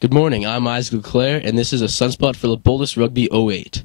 Good morning. I'm Isaac Leclaire, and this is a Sunspot for LeBoldus Rugby 08.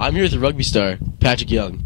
I'm here with the rugby star, Patrick Young.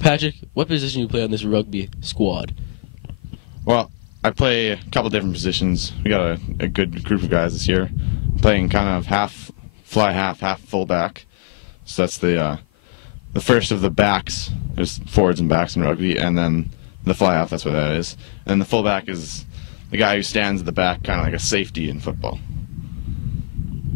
Patrick, what position do you play on this rugby squad? Well, I play a couple different positions. We got a, a good group of guys this year, I'm playing kind of half fly half, half fullback. So that's the uh, the first of the backs. There's forwards and backs in rugby, and then the fly half. That's what that is. And the fullback is the guy who stands at the back, kind of like a safety in football.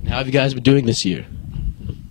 And how have you guys been doing this year?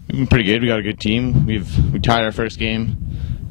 We've been pretty good. We got a good team. We've we tied our first game,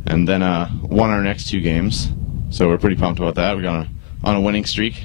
and then uh, won our next two games. So we're pretty pumped about that. We got a, on a winning streak.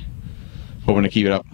Hoping to keep it up.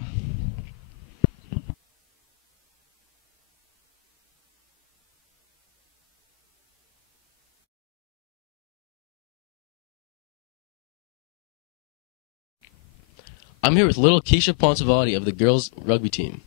I'm here with little Keisha Ponsavalli of the girls rugby team.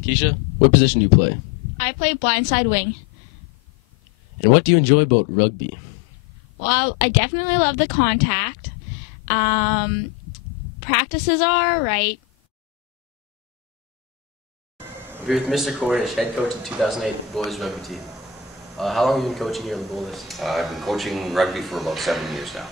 Keisha, what position do you play? I play blindside wing. And what do you enjoy about rugby? Well, I definitely love the contact. Um, practices are alright. I'm here with Mr. Cornish, head coach of 2008 boys rugby team. Uh, how long have you been coaching here at LeBoldus? Uh, I've been coaching rugby for about seven years now.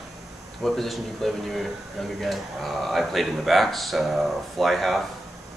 What position do you play when you were a younger guy? Uh, I played in the backs, uh, fly half,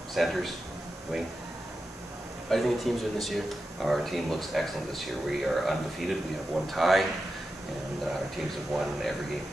centers, wing. How do you think the team's doing this year? Our team looks excellent this year. We are undefeated. We have one tie, and uh, our teams have won every game.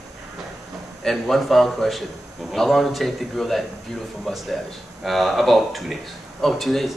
And one final question. Mhm. How long did it take to grow that beautiful mustache? Uh, about two days. Oh, two days.